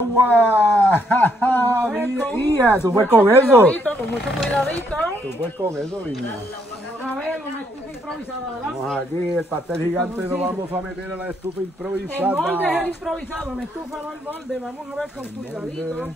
agua. Mira, tú puedes con eso. Con mucho cuidadito. Tú puedes con eso, niña. A ver, una estufa improvisada, ¿verdad? Vamos aquí, el pastel gigante lo vamos a meter a la estufa El molde es el improvisada. improvisado, la estufa no el molde. Vamos a ver con cuidadito.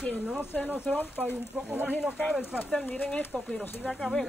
Que no se nos rompa y un poco más y no cabe el pastel. Miren esto, pero sí va a caber.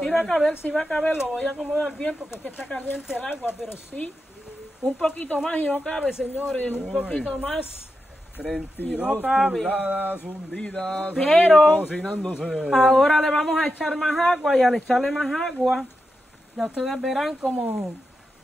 Sí va a caber, sí va a caber. Lo voy a acomodar bien porque es que está caliente el agua, pero sí. Un poquito más y no cabe, señores. Un poquito más. 32 No pulgadas hundidas. Pero- cocinándose. Ahora le vamos a echar más agua y al echarle más agua, ya ustedes verán como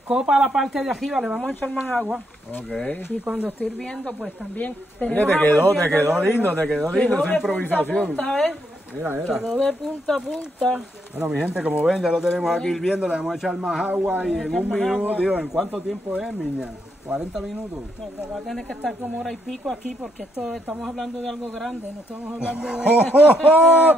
copa la parte de arriba, le vamos a echar más agua. Ok. Y cuando esté hirviendo, pues también. Tenemos te quedó, te quedó lindo, te quedó lindo esa improvisación. Punta punta. Mira, mira. Quedó de punta a punta. Bueno, mi gente, como ven, ya lo tenemos aquí hirviendo, le vamos a echar más agua y en un minuto, agua. digo, ¿en cuánto tiempo es, niña? ¿40 minutos? No, va a tener que estar como hora y pico aquí porque esto estamos hablando de algo grande, no estamos hablando de... ¡Oh, oh, oh!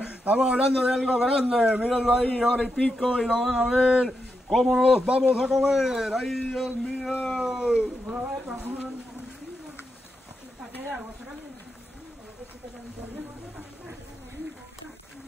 Estamos hablando de algo grande, mírenlo ahí, hora y pico, y lo van a ver. ¿Cómo nos vamos a comer? ¡Ay, Dios mío!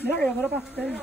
Mira que yo quiero pastel.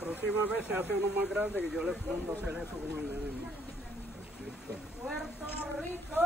Próxima vez se hace uno más grande que yo le a hacer eso con el Puerto Rico,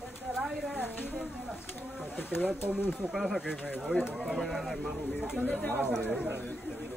desde el aire, aquí desde la zona. Se queda como en su casa que me voy a ver al hermano mío.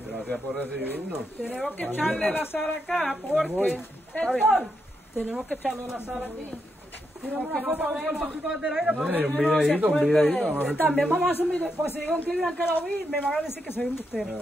Gracias por recibirnos. Tenemos que echarle la sal acá porque Héctor, tenemos que echarle la sal aquí. Mira Mira, un un También vamos a hacer un video, porque si digo en Cleveland que lo vi, me van a decir que soy un bustero.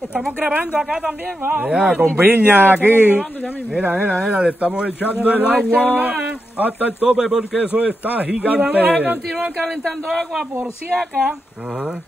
Estamos grabando acá también, vamos. Ya, con piña aquí. Mira, mira, mira, le estamos echando el agua hasta el tope porque eso está Y vamos a gigante. continuar calentando agua por si acá. Ajá.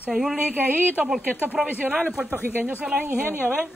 Si hay un liqueíto, porque esto es provisional, el puertorriqueño se las ingenia, ¿ves?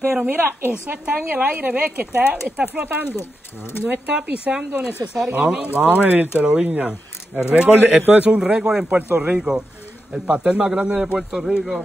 Pero mira, eso está en el aire, ¿ves? Que está, está flotando. No está pisando necesariamente. Vamos, vamos a medírtelo, Viña. El récord, esto es un récord en Puerto Rico. El pastel más grande de Puerto Rico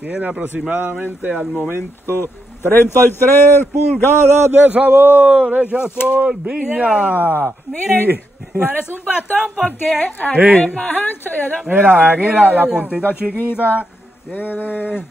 tiene aproximadamente al momento 33 pulgadas de sabor hechas por Viña. Miren, Y- parece un bastón porque acá Sí. es más ancho y allá Mira, aquí la, la puntita chiquita tiene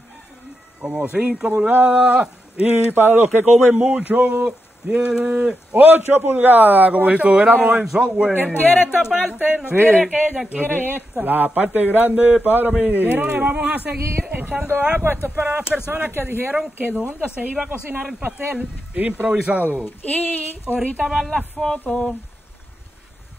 como 5 pulgadas y para los que comen mucho tiene 8 pulgadas, como si estuviéramos en software. Él quiere esta parte, no Sí. quiere aquella, quiere que- esta. La parte grande para mí. Pero le vamos a seguir echando agua. Esto es para las personas que dijeron que dónde se iba a cocinar el pastel. Improvisado. Y ahorita van las fotos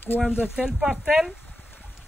cuando esté el pastel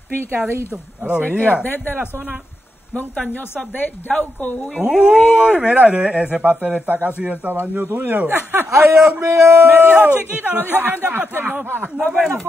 picadito. Claro, Así que mira. desde la zona montañosa de Yauco. Uy, uy, mira, ese pastel está casi del tamaño tuyo. ¡Ay, Dios mío! Me dijo chiquita, no dijo grande el pastel. No, no vemos.